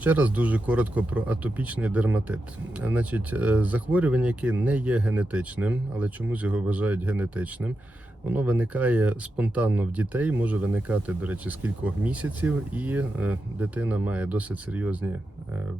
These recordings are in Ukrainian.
Ще раз дуже коротко про атопічний дерматит. Значить, е, захворювання, яке не є генетичним, але чомусь його вважають генетичним. Воно виникає спонтанно в дітей, може виникати, до речі, з кількох місяців, і е, дитина має досить серйозні е,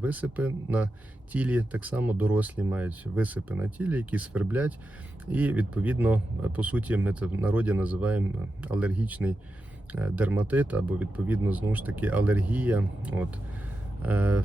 висипи на тілі. Так само дорослі мають висипи на тілі, які сверблять. І відповідно, по суті, ми це в народі називаємо алергічний дерматит, або відповідно знову ж таки алергія. От. Е,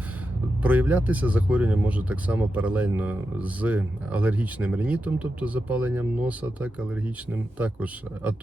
Проявлятися захворювання може так само паралельно з алергічним ринітом, тобто запаленням носа, так алергічним, також, е,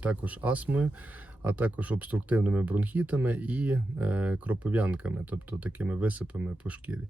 також астмою, а також обструктивними бронхітами і е, кропов'янками, тобто такими висипами по шкірі.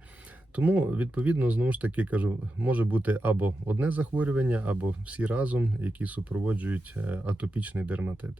Тому, відповідно, знову ж таки кажу, може бути або одне захворювання, або всі разом, які супроводжують е, атопічний дерматит.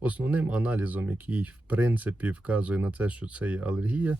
Основним аналізом, який в принципі вказує на те, що це є алергія,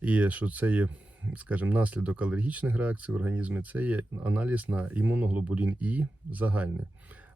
і що це є, скажімо, наслідок алергічних реакцій в організмі, це є аналіз на імуноглобулін І загальний.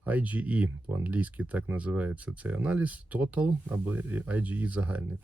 IgE по-англійськи так називається цей аналіз, Total або IgE загальний.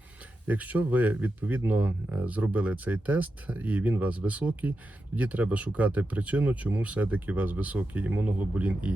Якщо ви відповідно е, зробили цей тест і він у вас високий, тоді треба шукати причину, чому все-таки у вас високий імуноглобулін І.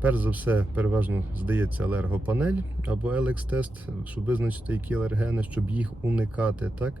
Перш за все, переважно здається алергопанель або елекс-тест, щоб визначити, які алергени, щоб їх уникати. Так?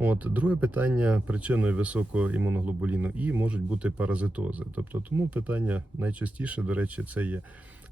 От друге питання причиною високого імуноглобуліну І можуть бути паразитози. Тобто, тому питання найчастіше, до речі, це є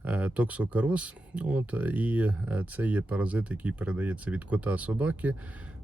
е, токсокароз. От і е, це є паразит, який передається від кота собаки.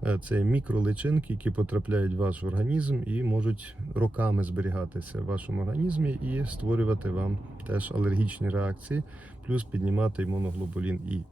Е, Це мікроличинки, які потрапляють в ваш організм і можуть роками зберігатися в вашому організмі і створювати вам теж алергічні реакції, плюс піднімати імуноглобулін І.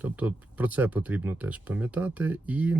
Тобто про це потрібно теж пам'ятати. І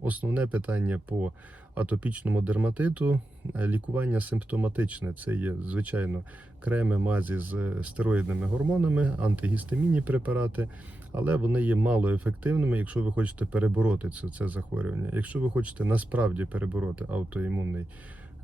основне питання по атопічному дерматиту е, лікування симптоматичне. Це є звичайно креми, мазі з стероїдними гормонами, антигістамінні препарати, але вони є малоефективними, якщо ви хочете перебороти це, це захворювання. Якщо ви хочете насправді перебороти аутоімунний.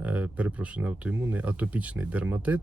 е, Перепрошую, не автоімунний, атопічний дерматит.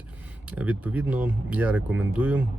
Е, Відповідно, я рекомендую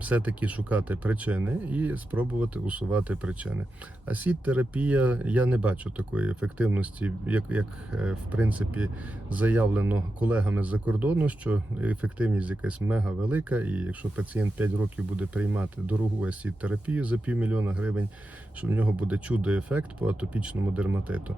все-таки шукати причини і спробувати усувати причини. А сіт-терапія, я не бачу такої ефективності, як, як е, в принципі заявлено колегами з-за кордону, що ефективність якась мега велика, і якщо пацієнт 5 років буде приймати дорогу асіт-терапію за півмільйона гривень, що в нього буде чудо-ефект по атопічному дерматиту.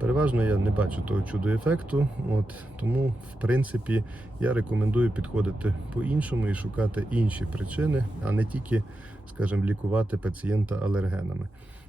Переважно я не бачу того чудо-ефекту, от тому, в принципі, я рекомендую підходити по-іншому і шукати інші причини, а не тільки, скажімо, лікувати пацієнта алергенами.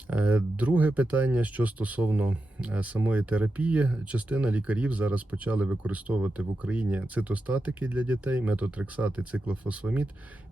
Е, Друге питання, що стосовно е, самої терапії, частина лікарів зараз почали використовувати в Україні цитостатики для дітей, метотрексат і циклофосфамід.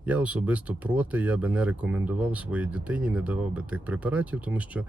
Я особисто проти, я би не рекомендував своїй дитині, не давав би тих препаратів, тому що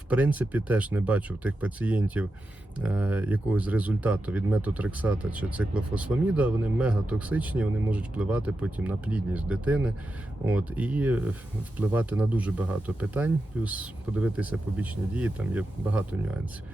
в принципі теж не бачу в тих пацієнтів е, якогось результату від метотрексата чи циклофосфаміда. Вони мегатоксичні, вони можуть впливати потім на плідність дитини, от і впливати на дуже багато питань. Плюс подивитися побічні дії, там є багато нюансів.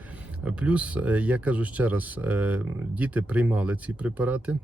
Плюс е, я кажу ще раз: е, діти приймали ці препарати.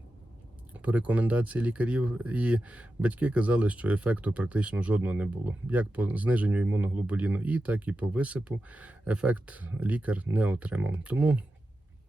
По рекомендації лікарів, і батьки казали, що ефекту практично жодного не було. Як по зниженню імуноглобуліну І, так і по висипу ефект лікар не отримав. Тому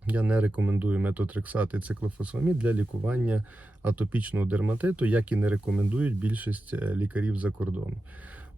я не рекомендую метотрексат і циклофосфамід для лікування атопічного дерматиту, як і не рекомендують більшість е, лікарів за кордону.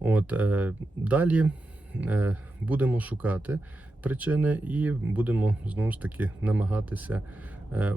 От е, далі е, будемо шукати причини і будемо знову ж таки намагатися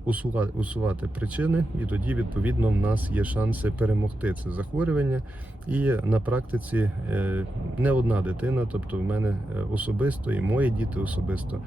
усувати, усувати причини, і тоді відповідно в нас є шанси перемогти це захворювання. І на практиці е, не одна дитина, тобто в мене е, особисто і мої діти особисто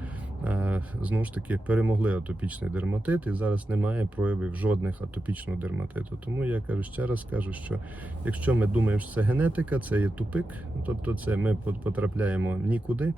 е, знову ж таки перемогли атопічний дерматит, і зараз немає проявів жодних атопічного дерматиту. Тому я кажу ще раз кажу, що якщо ми думаємо, що це генетика, це є тупик, тобто це ми пот- потрапляємо нікуди.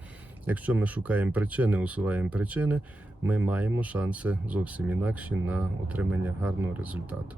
Якщо ми шукаємо причини, усуваємо причини, ми маємо шанси зовсім інакші на отримання гарного результату.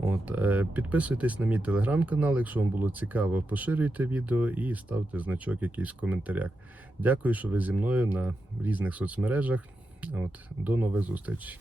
От, е, підписуйтесь на мій телеграм-канал, якщо вам було цікаво, поширюйте відео і ставте значок якийсь в коментарях. Дякую, що ви зі мною на різних соцмережах. От, до нових зустрічей.